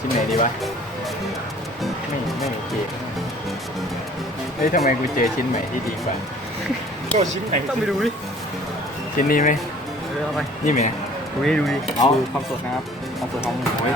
ชิ้นไหนดีวะ ไม่ไม่โอเคเฮ้ยทำไมกูเจอชิ้นใหม่ที่ดีกว่า ก็ชิ้นไหนต้องไปดูดิ ชิ้นนี้ไหมเออเอาไป นี่ไหมดูดิดูดิเอาดูความสดนะครับความสดของหมูโอ้ย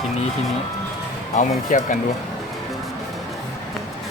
ชิ้นนี้ชิ้นนี้ เอามึงเทียบกันดู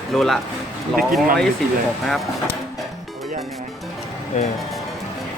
โลละร้อยสี่สิบหกนะครับขออนุญาตยังไงเออ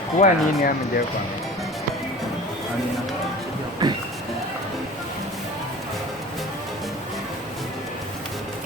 กูว่าอันนี้เนื้อมันเยอะกว่าเอันนี้นะ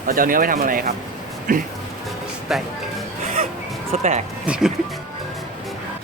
เราจะเอาเนื้อไปทำอะไรครับสแต็กสแต็ก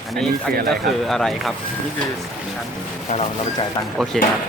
อันนี้อันนี้ก็คืออะไรครับ นี่คือชั้นแต่เราเราไปจ่ายตังค์โอเคครับ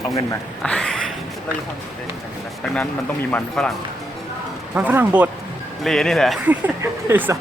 เอาเงินมา เราจะทำเป็นอย่างนั้นนะดังนั้นมันต้องมีมันฝรั่ง มันฝรั่งบดเลนี่แหละไอ้สัส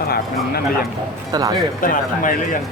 ตลาดมันนั่นหรือยังตลาดเออตลาดทำไมหรือยัง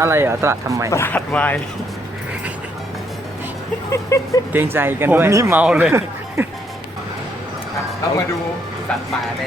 อะไรเหรอตลาดทำไม ตลาดวายเกรงใจกันผมด้วยนี่เมาเลย เรามาดูสัตว์ป่าใน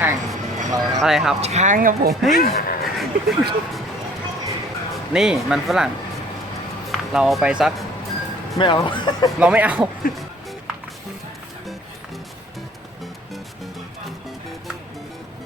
ข้างของเรานะอะไรครับ ช้างครับผม นี่มันฝรั่ง เราเอาไปซัก ไม่เอา เราไม่เอา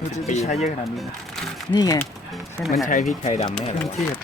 มันจะใช้เยอะขนาดนี้นะนี่ไงมันใช้พริกไทยดำไหมเครื่องเทศ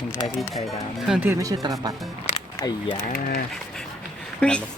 มันใช้พริกไทยดำเครื่องเทศไม่ใช่ตลปัดอะไอ้ยา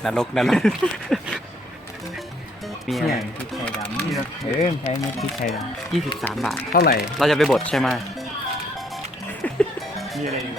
นรกนรก มีอะไรเนี่ยพริกไทยดำนี่นะเออใช้เม็ดพริกไทยดยี่สิบสามบาทำเท่าไหร่ เราจะไปบดใช่ไหมมีอะไรอยู่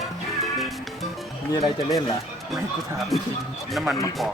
มีอะไรจะเล่นเหรอ ไม่กูถามจริงน้ำมันมะกอก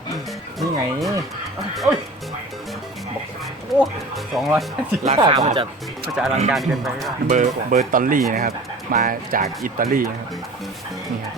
นี่ไงโอ้ยโอ้สองร้อยราคามันจะมันจะอลังการเกินไปเบอร์เบอร์ตอลลี่นะครับ มาจากอิตาลีนะครับ นี่ครับ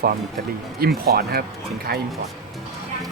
ฟอร์มอิตาลีอิมพอร์ตครับ สินค้าอิมพอร์ต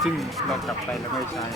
ซึ่งเรากลับไปแล้วไม่ใช้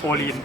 โอลีน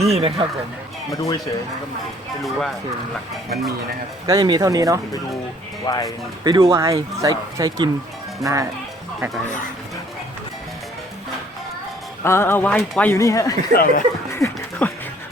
นี่นะครับผม มาดูเฉยๆมันก็ไม่รู้ว่าหลักมันมีนะครับ ก็จะมีเท่านี้เนาะ ไปดูวายไปดูวายใช้ใช้กินหน้าแท็กอะไรเออเออวายวายอยู่นี่ฮะเอาเลย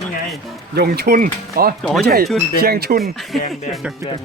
นี่ไง ยงชุน อ๋ออ๋อไม่ใช่ยงชุน เชียงชุน แดงแดงแดง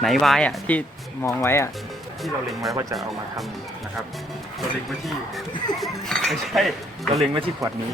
ไหนวายอะที่มองไว้อะ ที่เราเล็งไว้ว่าจะเอามาทำนะครับ เราเล็งไว้ที่ ไม่ใช่เราเล็งไว้ที่ขวดนี้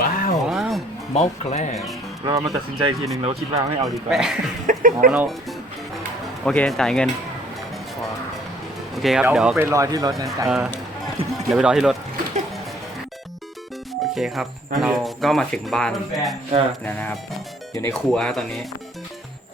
ว้าวว้าวเมาส์แคลร์เรามาตัดสินใจอีกทีหนึ่งเราก็คิดว่าไม่เอาดีกว่าแปะอ๋อเราโอเคจ่ายเงินพอโอเคครับเดี๋ยวไปรอที่รถนั้นกันเออเดี๋ยวไปรอที่รถ โอเคครับ เราก็มาถึงบ้านเออ แล้วนะครับ อยู่ในครัวฮะตอนนี้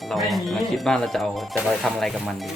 เราไม่มี เราคิดบ้านเราจะเอาจะไปทำอะไรกับมันดี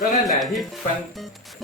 ก็นั่นแหละที่มัน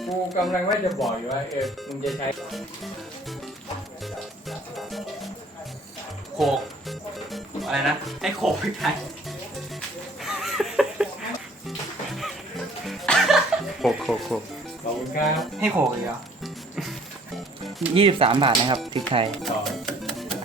กูกำลังว่าจะบอกอยู่ว่าเออมึงจะใช้โคกอะไรนะ ให้โคกพริกไทยโคกโคกโคกขอบคุณครับให้โคกอีกเหรอยี่สิบสามบาทนะครับพริกไทย ต่อ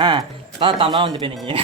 อ่าแล้วตามแล้วมันจะเป็นอย่างนี้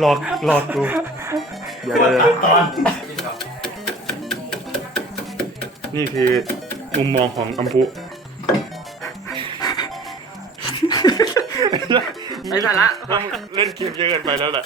หลอกหลอกกูอย่าเลยนี่ คือมุมมองของอัมพุไม่สาระเล่นเกมเยอะเกินไปแล้วแหละ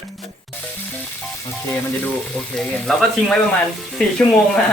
โอเคมันจะดูโอเคเกันเราก็ทิ้งไว้ประมาณสี่ชั่วโมงนะ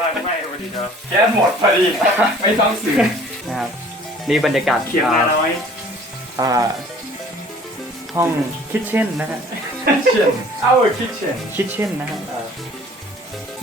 ไม่ไม่สวัสดีครับแก๊สหมดพอดี ไม่ต้องสื่อนะครับนี่บรรยากาศเขียนมาน้อยอ่าห้องคิทเช่นนะฮะเช่นเอาคิทเช่นคิทเช่นนะฮะ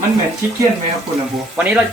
มันเหมือนชิคเก้นไหมครับคุณลำพูวันนี้เรา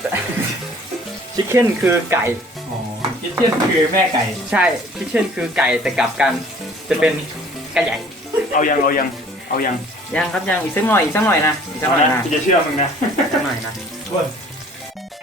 ชิคเช่นคือไก่ อ๋อคิทเช่นคือแม่ไก่ ใช่คิทเช่นคือไก่แต่กลับกัน จะเป็นไก่ใหญ่ เอายังเอายังเอายังยังครับยังอีกสักหน่อยอีกสักหน่อยนะอีกสักหน่อยนะกูจะเชื่อมึงนะอีกสักหน่อยนะก้น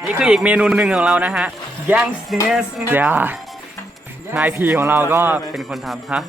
นี่คืออีกเมนูหนึ่งของเรานะฮะยังเนื้อเดี๋ยวนายพีของเราก็เป็นคนทำฮะ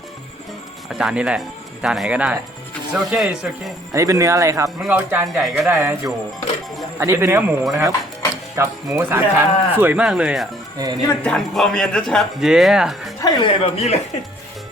อาจารย์นี่แหละอาจารย์ไหนก็ได้ โอเคโอเคอันนี้เป็นเนื้ออะไรครับ มึงเอาจานใหญ่ก็ได้นะอยู่ อันนี้เป็นเนื้อหมูนะครับ กับหมูสามชั้นสวยมากเลยอะนี่มันจานความเมียนชัดเย้ๆใช่เลยแบบนี้เลย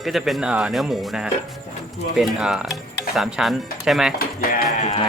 ก็จะเป็นเอ่อเนื้อหมูนะฮะเป็นเอ่อสามชั้นใช่ไหมแย่ถูกไหม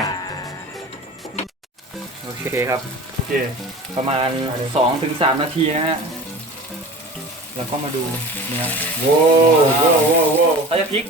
โอเคครับโอเคประมาณ2-3ถึงนาทีนะฮะแล้วก็มาดูเนื้อโว้วโว้วโว้วโว้วเขาจะพลิก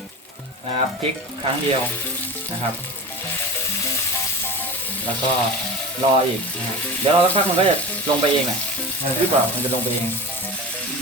นะครับพลิกครั้งเดียวนะครับ แล้วก็รออีกนะฮะเดี๋ยวเราสักพักมันก็จะลงไปเองแหละหรือเปล่ามันจะลงไปเอง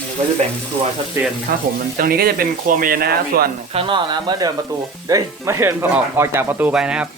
เราก็จะแบ่งครัวชัดเจนนะคครัรับบผมตรงนี้ก็จะเป็นครัวเมนนะฮะส่วนข้างนอกนะเมื่อเดินประตูเฮ้ยเมื่อเดินออกออกจากประตูไปนะครับ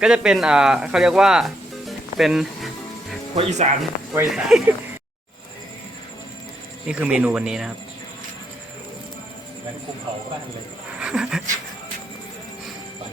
ก็จะเป็นอ่าเขาเรียกว่าเป็นครัวอีสานไวสานี่คือเมนูวันนี้นะครับแล้วคุมเขาบ้านเลย โอ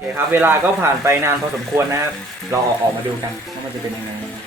เคครับ เวลาก็ผ่านไปนานพอสมควรนะครับ เราออกออกมาดูกันว่ามันจะเป็นยังไงนะครับ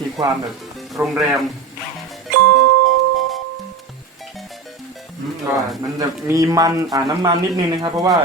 มีความแบบโรงแรมก็มันจะมีมันอ่าน้ำมันนิดนึงนะครับ เพราะว่า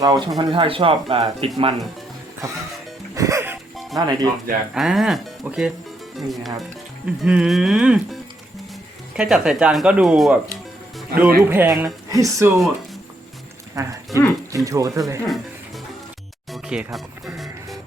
เราช่างค่อนข้างชอบอ่าติดมันครับ หน้าไหนดีอ่า โอเค นี่นะครับ อื้อหือแค่จัดใส่จานก็ดูแบบดูดูแพงนะฮิซูอะ กินกินโชว์ซะเลย โอเคครับ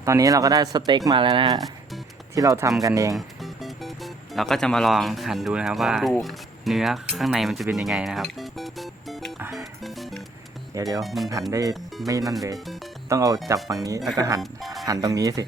ตอนนี้เราก็ได้สเต็กมาแล้วนะฮะ ที่เราทำกันเอง เราก็จะมาลองหั่นดูนะครับว่า ดูเนื้อข้างในมันจะเป็นยังไงนะครับอะเดี๋ยวเดี๋ยวมึงหั่นได้ไม่นั่นเลย ต้องเอาจับฝั่งนี้แล้วก็หั่นหั่นตรงนี้สิ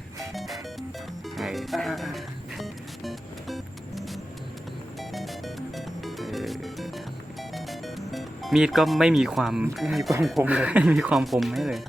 มีดก็ไม่มีความไม่มีความคมเลย ไม่มีความคมให้เลย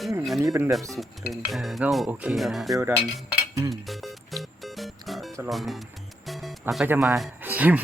อืมอันนี้เป็นแบบสุกเป็นเออก็โอเคเป็นแบบนะฮะเปรียวดันอืมอ่าจะลองเราก็จะมาชิม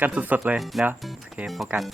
กันสดๆเลยเดี๋ยวโอเคโฟกัส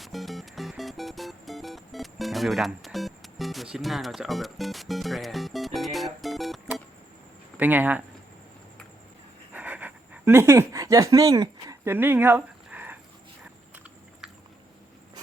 แล้ววิวดัน เดี๋ยวชิ้นหน้าเราจะเอาแบบแรเป็นไงฮะ นิ่ง อย่านิ่ง อย่านิ่งครับ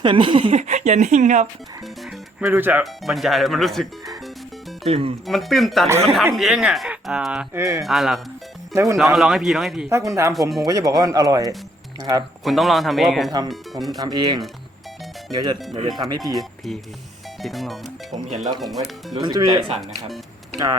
อย่านิ่งอย่านิ่งครับ ไม่รู้จะบรรยายเลยมันรู้สึกปิมมันตื้นตันมันทำเองอะอ่าเอออ่าเหรอถ้าคุณลองถามลองให้พี่ลองให้พี่ ถ้าคุณถามผมผมก็จะบอกว่ามันอร่อยนะครับคุณต้องลองเพทำราะเองว่าผมนะทำผมทำเอง เดี๋ยวจะเดี๋ยวจะทำให้พี่พี่พี่พี่ต้องลองนะผมเห็นแล้วผมก็รู้มันสึกจะมีใจสั่นนะครับอ่า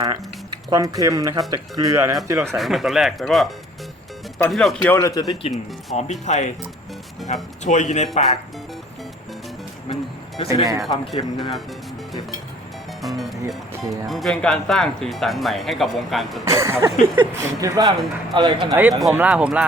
ความเค็มนะครับจากเกลือนะครับที่เราใส่ลงไปตอนแรกแล้วก็ ตอนที่เราเคี้ยวเราจะได้กลิ่นหอมพริกไทยนะครับโชยอยู่ในปากมัน รู้สึกได้ถึงความเค็มใช่ไหมครับเค็มอืมโอเคครับมันเป็นการสร้างสีสันใหม่ให้กับวงการสเต็กครับผมคิดว่ามันอะไรขนาดเฮ้ยนั้นผมล่าผมล่า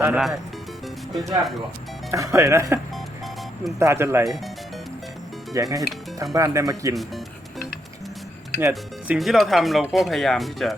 ผได้มล่าได้คิดยากอยู่อะอร่อยนะน้ำตาจะไหล อยากให้ทางบ้านได้มากิน เนี่ยสิ่งที่เราทำเราก็พยายามที่จะ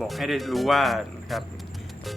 บอกให้ได้รู้ว่านะครับ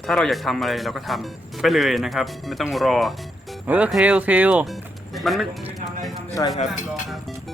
ถ้าเราอยากทำอะไรเราก็ทำไปเลยนะครับ ไม่ต้องรอเออโอเคโอเคอยู่ มันไม่ใช่ครับ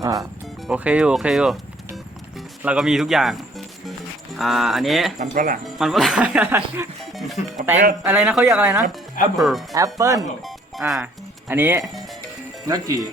อ่าโอเคอยู่โอเคอยู่เราก็มีทุกอย่าง อ่าอันนี้มันฝรั่งมันฝรั่งแตงอะไรนะเขาเรียกอะไรนะแอปเปิลแอปเปิ้ลอ่า อันนี้เนื้อกี่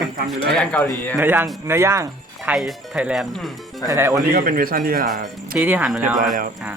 มันทำอยู่แล้วเนื้อย่างเกาหลีอะเนื้อย่างเนื้อย่างไทยไทยแลนด์ไทยแลนด์โออันลี่นี้ก็เป็นเวอร์ชันที่อ่าที่ที่หั่นมาแล้วเรียบร้อยแล้วอ่า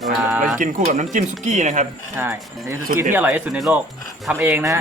เราอ่าเราจะกินคู่กับน้ำจิ้มซุกี้นะครับ ใช่อันนี้สุสุดเด็กี้ดที่อร่อยที่สุดในโลกทำเองนะท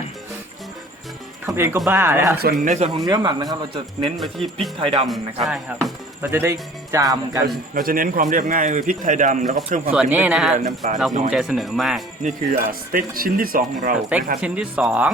ำเองก็บ้าแล้วส่วนในส่วนของเนื้อหมักนะครับ เราจะเน้นไปที่พริกไทยดำนะครับ ใช่ครับ เราจะได้จามกัน เราจะเน้นความเรียบง่ายคือพริกไทยดำแล้วก็เพิ่มความส่วนนี้เค็มนะฮะด้วยน้ำปลาเราภูมิใจล็กน้อยเสนอมาก นี่คืออ่าสเต็กชิ้นที่สองของเราสเต็กนะครับชิ้นที่สอง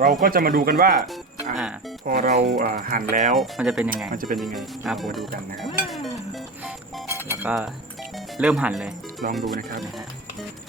เราก็จะมาดูกันว่าอ่าอ่าพอเราอ่าหั่นแล้วมันจะเป็นยังไง มันจะเป็นยังไงครับมาดูกันนะครับ แล้วก็เริ่มหั่นเลย ลองดูนะครับนะฮะ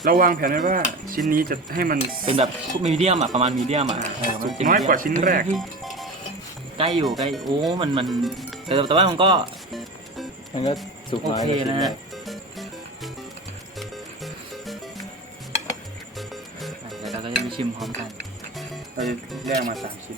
เราวางแผนไว้ว่าชิ้นนี้จะให้มัน เป็นแบบมีเดียมอะประมาณมีเดียมอะเออมัสุกจะ น้อยกว่าชิ้นแรก เฮ้ยใกล้อยู่ใกล้โอ้มันมันแต่แต่ว่ามันก็ มันก็สุกน้อยโอเคนะฮะ เดี๋ยวเราก็จะไปชิมพร้อมกันเราจะแยกมาสามชิ้น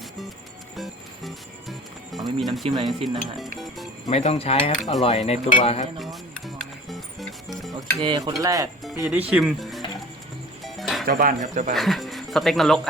เราไม่มีน้ำจิ้มอะไรทั้งสิ้นนะฮะไม่ต้องใช้ครับ อร่อยในตัวครับ แน่นอนโอ เคคนแรกที่จะได้ชิมเจ้าบ้านครับเจ้าบ้านสเต็กนรก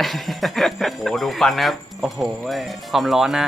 โอ้โหดูฟันนะครับ โอ้โหเว้ยความร้อนนะ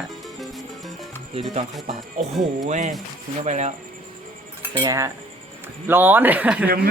ดูดูตอนเข้าปากโอ้โหเว้ยกินเข้าไปแล้ว เป็นไงฮะ ร้อน เค็ม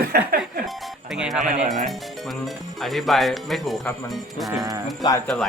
เป็นไงครับอันนี้ ร่ยไหมมันอธิบายไม่ถูกครับ มันรู้สึกอ่า น้ำตาจะไหล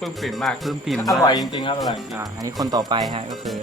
ปลื้มปิ่มมากปลื้มปิ่มอร่อยจริงๆครับอร่อยจริงอ่าอันนี้คนต่อไปฮะก็คือ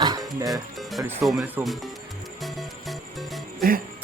อะเดี๋ยวเราดูซูมดูซูม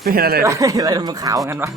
ไม่เห็นอะไรเลย อะไรมันขาวงั้นวะ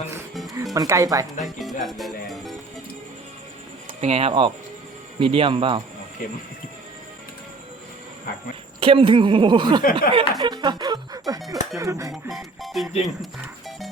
มันใกล้ไป ได้กลิ่นเลือดแรงเป็นไงครับออกมีเดียมเปล่าๆโอเคค็มผักไหมเข้มถึงหูจริง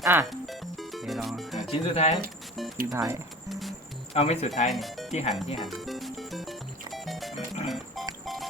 อะเดี๋ยวลองๆชิ้นสุดท้าย สุดท้ายเอาไม่สุดท้ายนี่ที่หั่นที่หั่น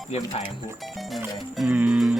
เรียมถ่ายของกูไม่เป็นไรอืม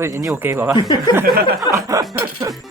เฮ้ยอันนี้โอเคกว่าปะ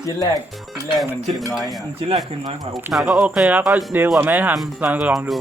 ชิ้นแรกชิ้นแรกมันชิ้นน้อยอะชิ้นแรกคือน้อยกว่าโอเคอะก็โอเคแล้วก็ดีกว่าไม่ได้ทำลองลองดู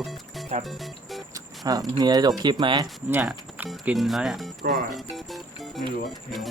ครับอะมีอะไรจบคลิปไหมเนี่ย กินแล้วเนี่ยก็ไม่รู้อะหิว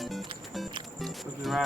ก็คือว่า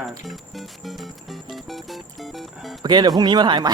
โอเคเดี๋ยวพรุ่งนี้มาถ่ายใหม่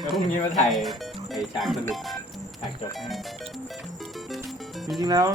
แล้วพรุ่งนี้มาถ่ายไอ้ฉากสรุปฉากจบให้ จริงๆแล้ว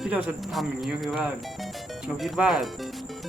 ที่เราจะทำอย่างนี้ก็คือว่า เราคิดว่า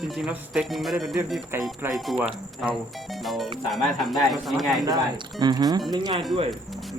จริงๆแล้วสเต็กมันไม่ได้เป็นเรื่องที่ไกลไกลตัวเราเราสามารถทำได้เราสามารถง่ายๆทำได้ที่บ้านอือฮึมันได้ง่ายด้วย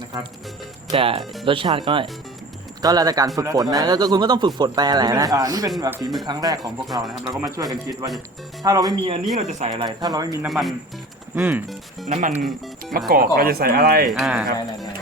นะครับ แต่รสชาติก็ ก็แล้วแต่การฝึกฝนนะก็ก็คุณก็ต้องฝึกฝนไปอะไรนี่เป็นนะ อ่านี่เป็นแบบฝีมือครั้งแรกของพวกเรานะครับ เราก็มาช่วยกันคิดว่าจะถ้าเราไม่มีอันนี้เราจะใส่อะไร ถ้าเราไม่มีน้ำมันอืม น้ำมันมะกอกเราจะใส่อะไรอ่า นะครับ ได้ได้ได้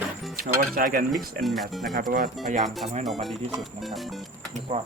เราก็ใช้กัน mix and match นะครับเพราะว่าพยายามทำให้ออกมาดีที่สุดนะครับแล้วก็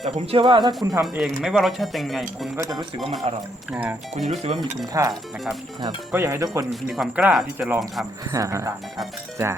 แต่ผมเชื่อว่าถ้าคุณทำเองไม่ว่ารสชาติจะยังไง คุณก็จะรู้สึกว่ามันอร่อยอ่าคุณจะรู้สึกว่ามีคุณค่านะครับ ครับ ก็อยากให้ทุกคนมีความกล้าที่จะลองทำสิ่งอ่าต่างๆนะครับ จ้ะ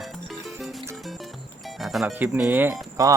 อ่าสำหรับคลิปนี้ก็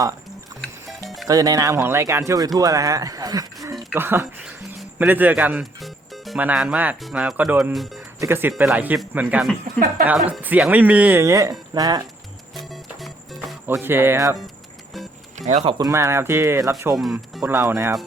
ก็จะในนามของรายการเที่ยวไปทั่วนะฮะ ก็ไม่ได้เจอกันมานานมากนะครับก็โดน ลิขสิทธิ์ไปหลายคลิปเหมือนกัน นะครับ เสียงไม่มีอย่างเงี้ยนะฮะโอเคครับแล้วก็ขอบคุณมากนะครับที่รับชมพวกเรานะครับ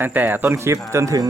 ตั้งแต่ต้นคลิปจนถึง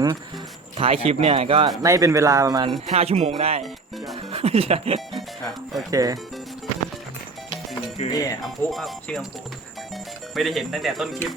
ท้ายคลิปเนี่ยก็ได้เป็นเวลาประมาณ 5 ชั่วโมงได้ใช่ครับโอเค คือนี่อัมพุครับชื่ออัมพุไม่ได้เห็นตั้งแต่ต้นคลิป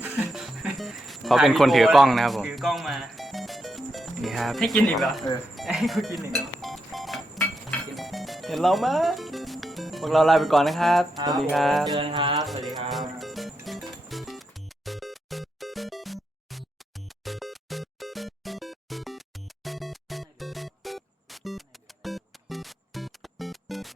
เขาเป็นคนถือกล้องนะครับผม ถือกล้องมา นี่ครับ ให้กินอีกเหรอเออให้กูกินอีกเหรอ เห็นเราไหมพวกเราลาไปก่อนนะครับ สวัสดีครับ เจอกันครับ สวัสดีครับ